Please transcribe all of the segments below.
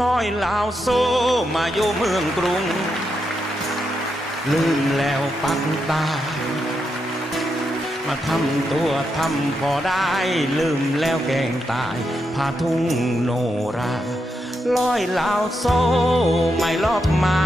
ลอยลาวโซมาอยู่เมืองกรุง ลืมแล้วปักตา มาทำตัวทำพอได้ ลืมแล้วแกงตายพาทุ่งโนราลอยลาวโซไม่ลอบมา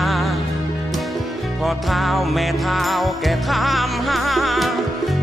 พอเท้าแม่เท้าแกถามหา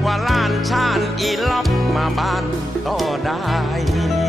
ว่าล้านชาญอีล็อบมาบ้านก็ได้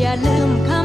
อย่าลืมคำ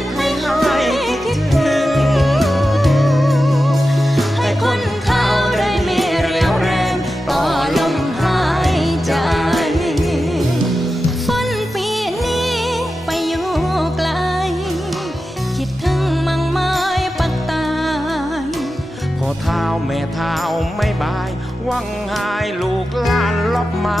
ท้าแม่เท้าไม่บาย วังหายลูกหลานลบมา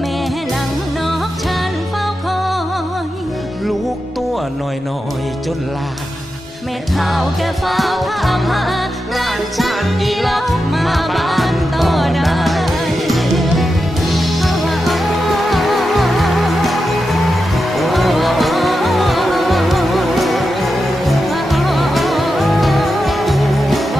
แม่นั่งนอกฉันเฝ้าคอย ลูกตัวหน่อยหน่อยๆจนลา แม่เท่าแกเฝ้าถามหาหลานฉันอีลบมาบ้า